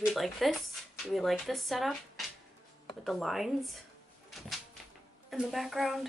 Do we like this? Do we like this setup? With the lines in the background?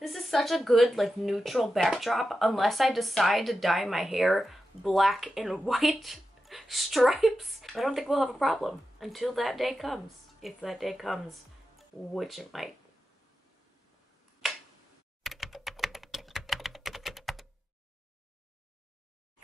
This is such a good like neutral backdrop unless I decide to dye my hair black and white stripes. I don't think we'll have a problem until that day comes. If that day comes, which it might.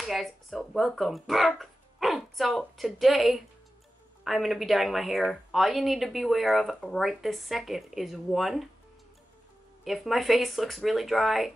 Hey guys, so welcome back. So today I'm going to be dyeing my hair. All you need to be aware of right this second is one, if my face looks really dry,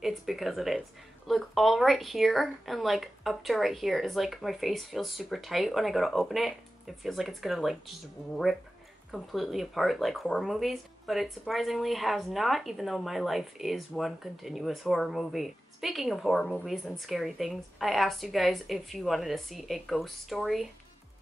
it's because it is. Look, all right here and like up to right here is like my face feels super tight when I go to open it. It feels like it's gonna like just rip completely apart like horror movies. But it surprisingly has not, even though my life is one continuous horror movie. Speaking of horror movies and scary things, I asked you guys if you wanted to see a ghost story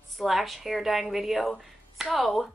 slash hair dyeing video. So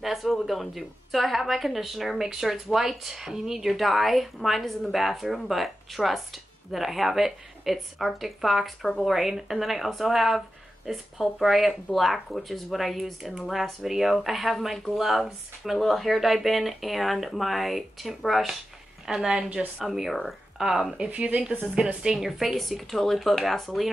that's what we're going to do. So I have my conditioner. Make sure it's white. You need your dye. Mine is in the bathroom, but trust that I have it. It's Arctic Fox Purple Rain. And then I also have this Pulp Riot Black, which is what I used in the last video. I have my gloves, my little hair dye bin, and my tint brush, and then just a mirror. Um, if you think this is going to stain your face, you could totally put Vaseline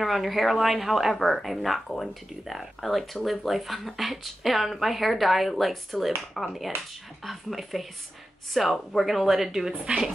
around your hairline. However, I'm not going to do that. I like to live life on the edge. And my hair dye likes to live on the edge of my face. So we're going to let it do its thing.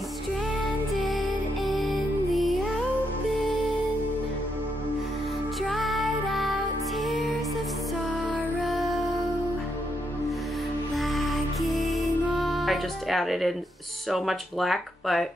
I just added in so much black, but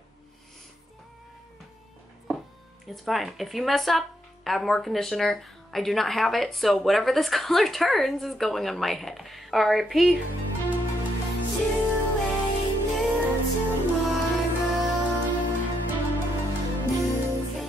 it's fine. If you mess up, add more conditioner. I do not have it, so whatever this color turns is going on my head. R.I.P.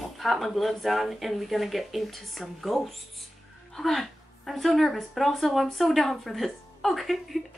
I'll pop my gloves on and we're gonna get into some ghosts. Oh god, I'm so nervous, but also I'm so down for this. Okay.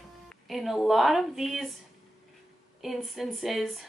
In a lot of these instances,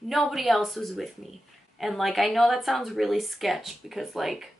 nobody else was with me. And like, I know that sounds really sketch because like,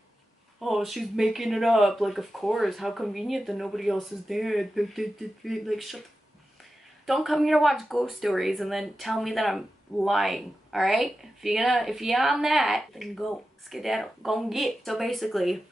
oh, she's making it up. Like, of course, how convenient that nobody else is there. Like, shut Don't come here to watch ghost stories and then tell me that I'm lying, all right? If you're gonna, if you're on that, then go, skedaddle, go and get. So basically,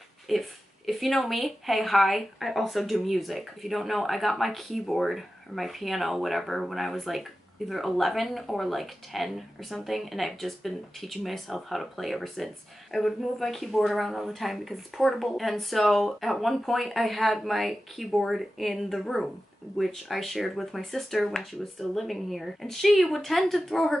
if, if you know me, hey, hi, I also do music. If you don't know, I got my keyboard or my piano, whatever, when I was like either 11 or like 10 or something and I've just been teaching myself how to play ever since. I would move my keyboard around all the time because it's portable and so at one point I had my keyboard in the room which I shared with my sister when she was still living here and she would tend to throw her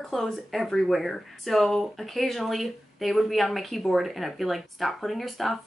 clothes everywhere. So occasionally they would be on my keyboard and I'd be like stop putting your stuff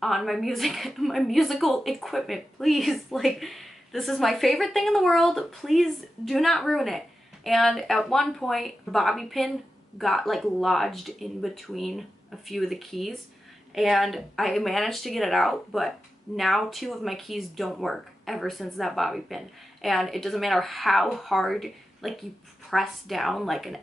on my music my musical equipment please. Like this is my favorite thing in the world. Please do not ruin it and at one point, the bobby pin got like lodged in between a few of the keys and I managed to get it out, but now two of my keys don't work ever since that bobby pin. And it doesn't matter how hard like you press down like an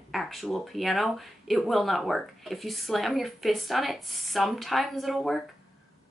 actual piano, it will not work. If you slam your fist on it, sometimes it'll work.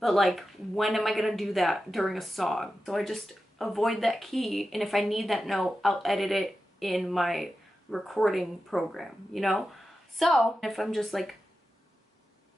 But like, when am I gonna do that during a song? So I just avoid that key. And if I need that note, I'll edit it in my recording program, you know? So if I'm just like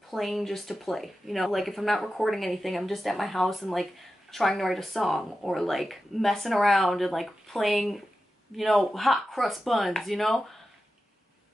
playing just to play, you know, like if I'm not recording anything, I'm just at my house and like trying to write a song or like messing around and like playing, you know, hot cross buns, you know?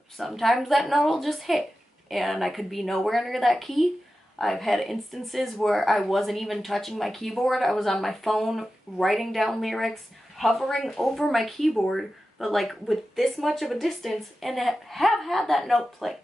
Sometimes that note will just hit and I could be nowhere near that key. I've had instances where I wasn't even touching my keyboard. I was on my phone writing down lyrics, hovering over my keyboard but like with this much of a distance and have had that note play.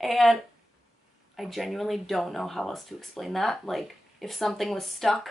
And I genuinely don't know how else to explain that. Like if something was stuck,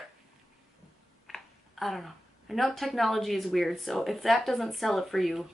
I don't know. I know technology is weird, so if that doesn't sell it for you,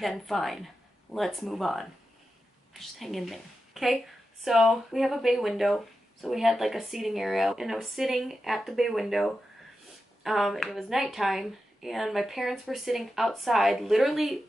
then fine. Let's move on. Just hang in there. Okay, so we have a bay window. So we had like a seating area and I was sitting at the bay window. Um, it was nighttime and my parents were sitting outside literally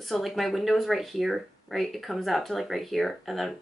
so like my window is right here right it comes out to like right here and then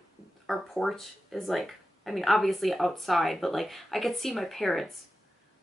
our porch is like I mean, obviously outside, but like I could see my parents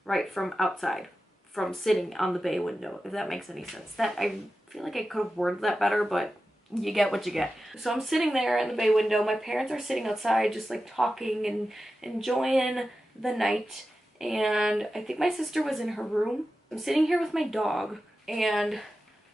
right from outside, from sitting on the bay window, if that makes any sense. That I feel like I could have worded that better, but you get what you get. So I'm sitting there in the bay window. My parents are sitting outside just like talking and enjoying the night. And I think my sister was in her room. I'm sitting here with my dog and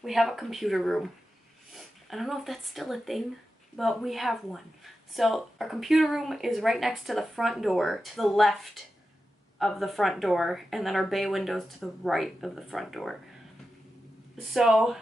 we have a computer room. I don't know if that's still a thing, but we have one. So our computer room is right next to the front door, to the left of the front door, and then our bay windows to the right of the front door. So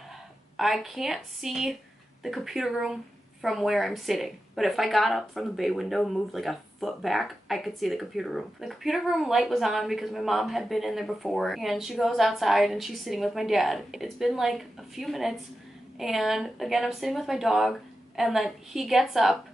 I can't see the computer room from where I'm sitting. But if I got up from the bay window and moved like a foot back, I could see the computer room. The computer room light was on because my mom had been in there before and she goes outside and she's sitting with my dad. It's been like a few minutes and again I'm sitting with my dog and then he gets up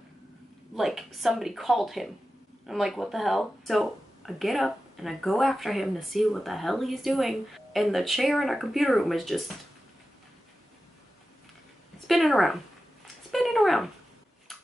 like somebody called him. I'm like, what the hell? So I get up and I go after him to see what the hell he's doing and the chair in our computer room is just spinning around, spinning around.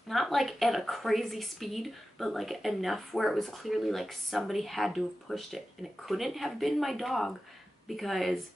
Not like at a crazy speed, but like enough where it was clearly like somebody had to have pushed it. And it couldn't have been my dog because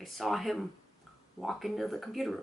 I saw him walk into the computer room.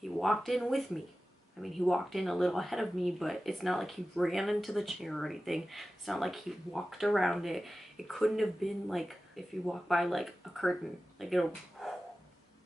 He walked in with me. I mean, he walked in a little ahead of me, but it's not like he ran into the chair or anything. It's not like he walked around it. It couldn't have been like if you walk by like a curtain, like it'll,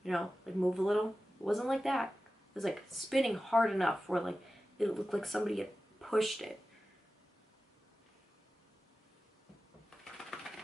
you know, like move a little. It wasn't like that. Was like spinning hard enough where like it looked like somebody had pushed it.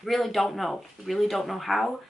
Really don't know. Really don't know how.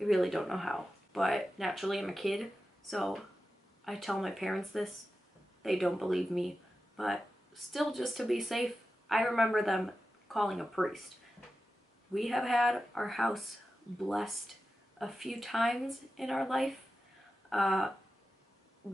I really don't know how. But naturally I'm a kid, so I tell my parents this. They don't believe me. But still just to be safe, I remember them calling a priest. We have had our house blessed a few times in our life uh,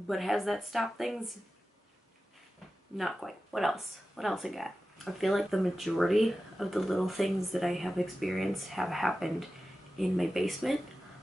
but has that stopped things? Not quite. What else? What else I got? I feel like the majority of the little things that I have experienced have happened in my basement.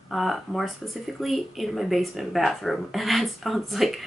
Uh, more specifically, in my basement bathroom. And that sounds like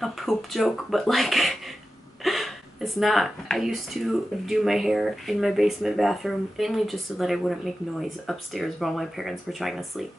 a poop joke, but like, it's not. I used to do my hair in my basement bathroom, mainly just so that I wouldn't make noise upstairs while my parents were trying to sleep.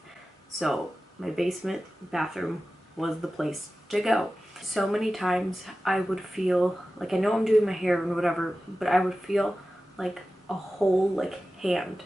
So my basement bathroom was the place to go. So many times I would feel like I know I'm doing my hair and whatever, but I would feel like a whole like hand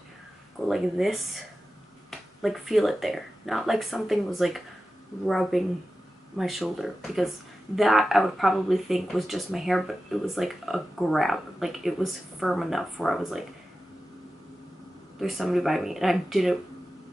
go like this, like feel it there. Not like something was like rubbing my shoulder because that I would probably think was just my hair, but it was like a grab. Like it was firm enough where I was like, there's somebody by me. And I didn't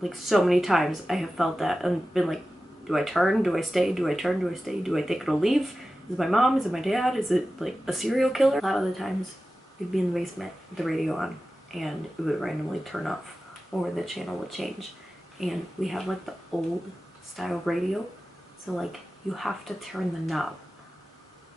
like so many times I have felt that and been like, do I turn? Do I stay? Do I turn? Do I stay? Do I think it'll leave? Is it my mom? Is it my dad? Is it like a serial killer? A lot of the times we'd be in the basement with the radio on and it would randomly turn off or the channel would change. And we have like the old style radio. So like you have to turn the knob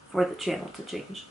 for the channel to change.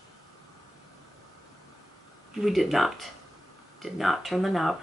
We did not. Did not turn the knob.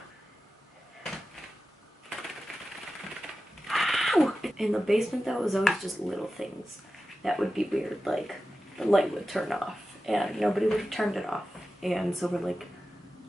In the basement though, it was always just little things that would be weird, like the light would turn off and nobody would have turned it off. And so we're like,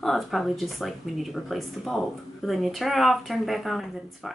oh, it's probably just like we need to replace the bulb. But then you turn it off, turn it back on, and then it's fine.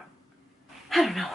I don't know.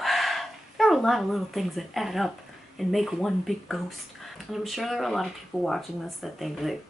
There are a lot of little things that add up and make one big ghost. And I'm sure there are a lot of people watching this that think they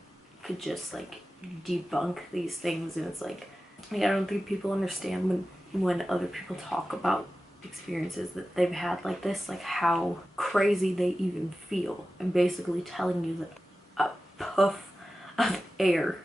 could just like debunk these things and it's like, like I don't think people understand when when other people talk about experiences that they've had like this, like how crazy they even feel. I'm basically telling you that a puff of air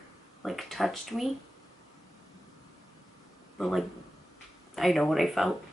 like touched me. But like, I know what I felt.